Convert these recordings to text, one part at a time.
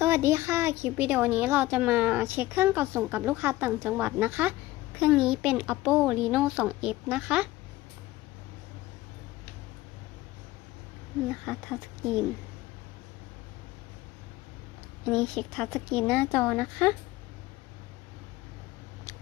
สวัสดีค่ะ คลิปวิดีโอนี้เราจะมาเช็คเครื่องก่อนส่งกับลูกค้าต่างจังหวัดนะคะ เครื่องนี้เป็น oppo reno 2f นะคะนี่นะคะทัชสกรีนอันนี้เช็คทัชสกรีนหน้าจอนะคะ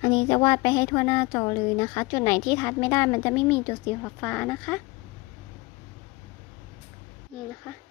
อันนี้จะวาดไปให้ทั่วหน้าจอเลยนะคะ จุดไหนที่ทัชไม่ได้มันจะไม่มีจุดสีฟ้านะคะ นี่นะคะ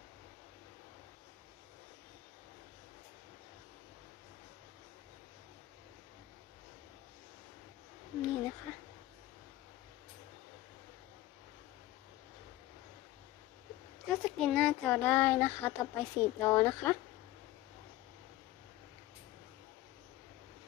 นี่นะคะ ก็สกินหน้าจอได้นะคะ ต่อไปสีจอนะคะ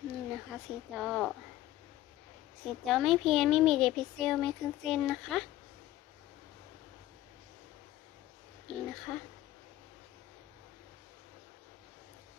นี่นะคะสีจอ สีจอไม่เพี้ยนไม่มีเดพิเซลไม่ขึ้นเส้นนะคะ นี่นะคะ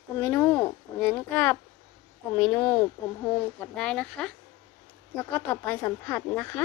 กลุ่มเมนูกลุ่มนั้นกับกลุ่มเมนูกลุ่มโฮมกดได้นะคะ แล้วก็ต่อไปสัมผัสนะคะ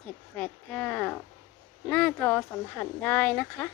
เจ็ดแปดเก้าหน้าจอสัมผัสได้นะคะ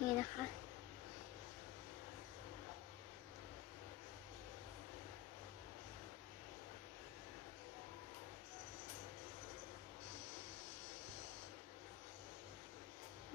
นี่นะคะ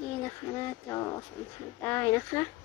นี่นะคะหน้าจอสัมผัสได้นะคะ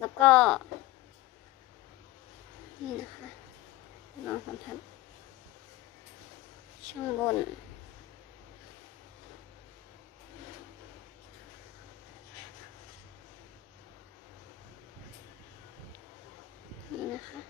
แล้วก็ นี่นะคะลองสัมผัสช่องบน นี่นะคะ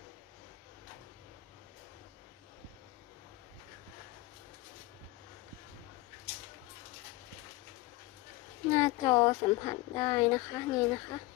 หน้าจอสัมผัสได้นะคะ นี่นะคะ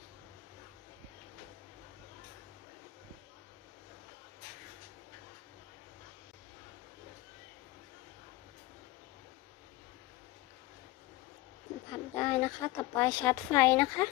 สัมผัสได้นะคะ ต่อไปชาร์จไฟนะคะ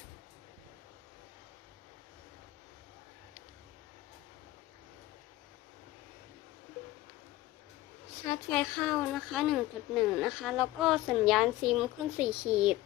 ชาร์จไฟเข้านะคะ 1.1 นะคะ แล้วก็สัญญาณซิมขึ้น 4 ขีด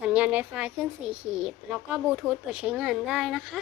สัญญาณ Wi-Fi ขึ้น 4 ขีด แล้วก็บลูทูธเปิดใช้งานได้นะคะ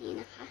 นี่นะคะ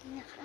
นี่นะคะ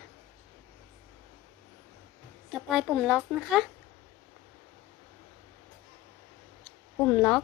ต่อไปปุ่มล็อกนะคะ ปุ่มล็อก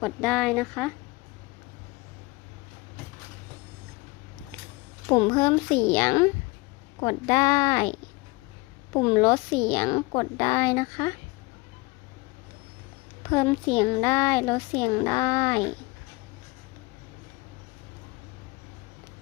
กดได้นะคะ ปุ่มเพิ่มเสียง กดได้ ปุ่มลดเสียงกดได้นะคะ เพิ่มเสียงได้ลดเสียงได้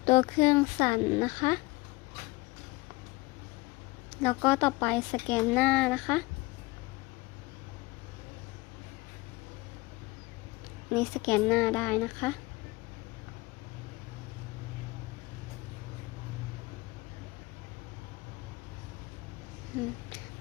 ตัวเครื่องสั่นนะคะ แล้วก็ต่อไปสแกนหน้านะคะนี่สแกนหน้าได้นะคะ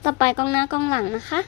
ต่อไปกล้องหน้ากล้องหลังนะคะ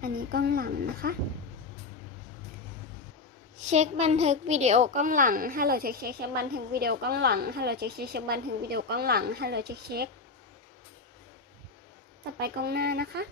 อันนี้กล้องหลังนะคะ เช็คบันทึกวิดีโอกล้องหลัง ฮัลโหลเช็คเช็คเช็คบันทึกวิดีโอกล้องหลัง ฮัลโหลเช็คเช็คเช็คบันทึกวิดีโอกล้องหลัง ฮัลโหลเช็คเช็คต่อไปกล้องหน้านะคะ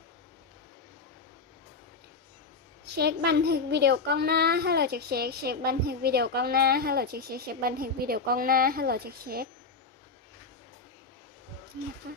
เช็คบันทึกวิดีโอกล้องหน้า ฮัลโหลเช็คเช็คเช็คบันทึกวิดีโอกล้องหน้า ฮัลโหลเช็คเช็คเช็คบันทึกวิดีโอกล้องหน้า ฮัลโหลเช็คเช็คนะคะ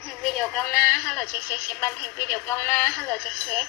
เช็ค วิดีโอกล้องหน้าฮัลโหลเช็คเช็คเช็คบันทึกวิดีโอกล้องหน้าฮัลโหลเช็คเช็ค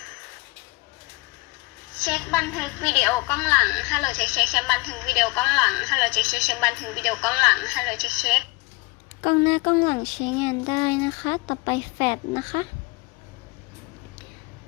เช็คบันทึกวิดีโอกล้องหลังฮัลโหลเช็คเช็คเช็คบันทึกวิดีโอกล้องหลังฮัลโหลเช็คเช็คเช็คบันทึกวิดีโอกล้องหลังฮัลโหลเช็คเช็คกล้องหน้ากล้องหลังใช้งานได้นะคะ ต่อไปแฟลชนะคะ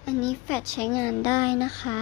อันนี้แฟลชใช้งานได้นะคะ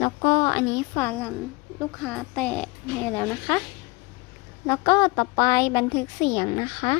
แล้วก็อันนี้ฝาหลังลูกค้าแตะให้แล้วนะคะ แล้วก็ต่อไปบันทึกเสียงนะคะ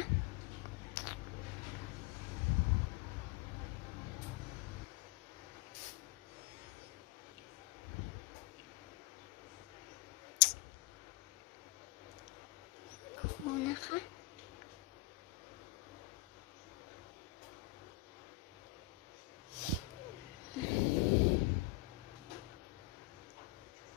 ะคะ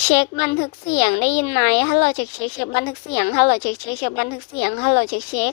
เช็คบันทึกเสียงได้ยินไหมฮัลโหลเช็คเช็คเช็คบันทึกเสียงฮัลโหลเช็คเช็คเช็คบันทึกเสียงฮัลโหลเช็คเช็ค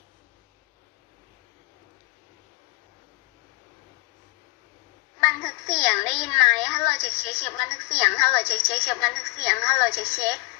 บันทึกเสียงได้ยินไหมฮัลโหลเช็คเช็คเช็คบันทึกเสียงฮัลโหลเช็คเช็คเช็คบันทึกเสียงฮัลโหลเช็คเช็ค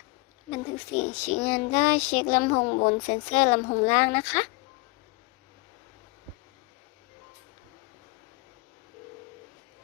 บันทึกเสียงใช้งานได้เช็คลำโพงบนเซ็นเซอร์ลำโพงล่างนะคะ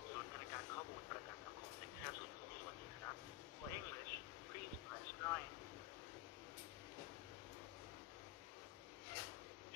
ศูนย์บริการข้อมูลประกันสังคม150สวัสดีครับ For English please press 9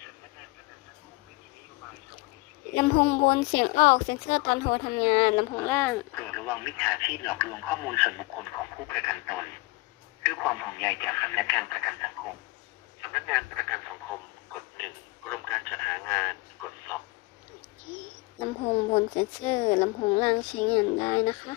สำนักงานประกันสังคมไม่มีนโยบายสวัสดิสิทธิลำโพงบนเสียงออกเซ็นเซอร์ตอนโทรทำงาน ลำโพงล่างโปรดระวังมิจฉาชีพหลอกลวงข้อมูลส่วนบุคคลของผู้ประกันตน ด้วยความห่วงใยจากสำนักงานประกันสังคมสำนักงานประกันสังคมกดหนึ่งกรมการจัดหางานกดสองลำโพงบนเซ็นเซอร์ลำโพงล่างใช้งานได้นะคะ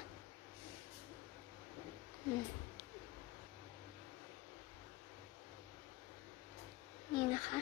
นี่นะคะ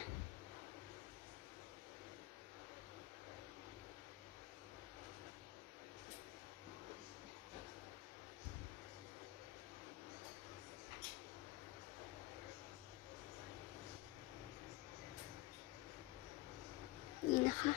นะคะ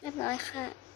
เรียบร้อยค่ะ